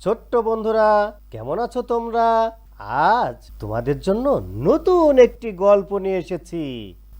ছোট্ট বন্ধুরা, কেমন আছো তোমরা? আজ তোমাদের জন্য নতুন একটি গল্প নিয়ে এসেছি।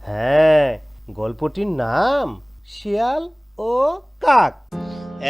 হ্যাঁ গল্পটির নাম শিয়াল ও কাক।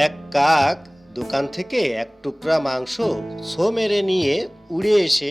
এক কাক দোকান থেকে এক টুকরা মাংস ছো মেরে নিয়ে উড়ে এসে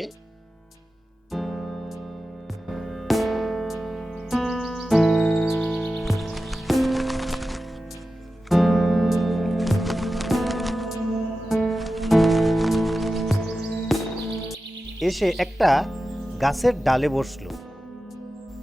এসে একটা গাছের ডালে বসল।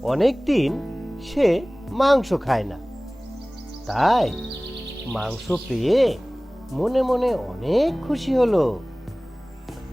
অনেক দিন সে মাংস খায় না। তাই মাংস পেয়ে মনে মনে অনেক খুশি হলো।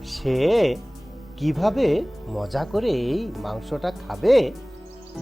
সে কীভাবে মজা করে এই মাংসটা খাবে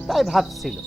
তাই ভাবছিল।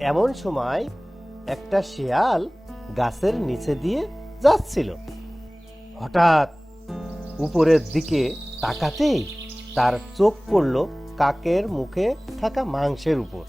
এমন সময় একটা শিয়াল গাছের নিচে দিয়ে যাচ্ছিল। হঠাৎ উপরের দিকে তাকাতেই তার চোখ পড়ল কাকের মুখে থাকা মাংসের উপর।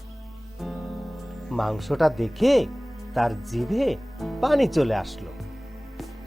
মাংসটা দেখে তার জিভে পানি চলে আসলো।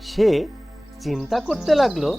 সে চিন্তা করতে লাগল,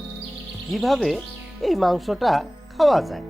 কীভাবে এই মাংসটা খাওয়া যায়?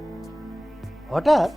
হঠাৎ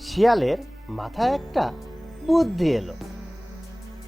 শিয়ালের মাথায় একটা বুদ্ধি এলো।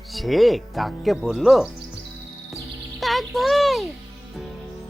সে কাককে বলল কাক ভাই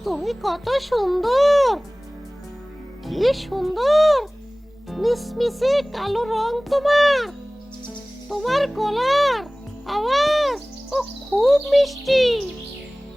তুমি কত সুন্দর। কি সুন্দর। মিসমিসে কালো রং তোমার। তোমার গলার আওয়াজ ও খুব মিষ্টি।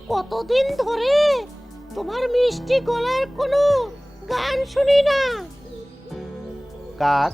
কতদিন ধরে তোমার মিষ্টি গলার কোনো গান শুনি না। কাক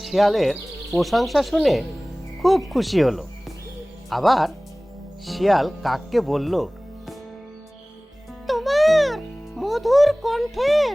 শিয়ালের প্রশংসা শুনে খুব খুশি হলো। আবার শিয়াল কাককে বলল মধুর কণ্ঠের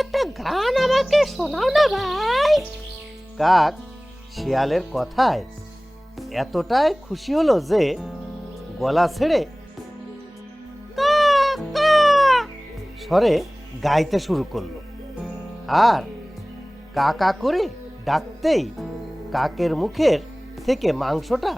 একটা গান আমাকে শোনাও না ভাই। কাক শিয়ালের কথায় এতটাই খুশি হলো যে গলা ছেড়ে স্বরে গাইতে শুরু করল। আর কাকা করে ডাকতেই কাকের মুখের থেকে মাংসটা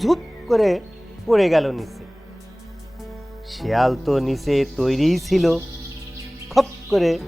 ঝুপ করে পড়ে গেল নিচে। শিয়াল তো নিচে তৈরিই ছিল। খপ করে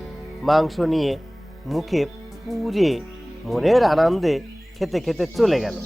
মাংস নিয়ে মুখে পুরে মনের আনন্দে খেতে খেতে চলে গেল।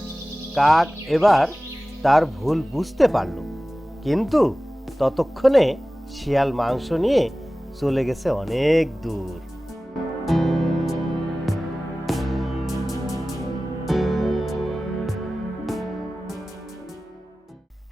কাক এবার তার ভুল বুঝতে পারল। কিন্তু ততক্ষণে শিয়াল মাংস নিয়ে চলে গেছে অনেক দূর।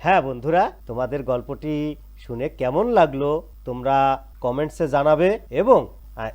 হ্যাঁ বন্ধুরা, তোমাদের গল্পটি শুনে কেমন লাগল তোমরা কমেন্টসে জানাবে এবং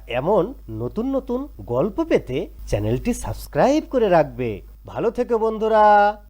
এমন নতুন নতুন গল্প পেতে চ্যানেলটি সাবস্ক্রাইব করে রাখবে। ভালো থেকো বন্ধুরা।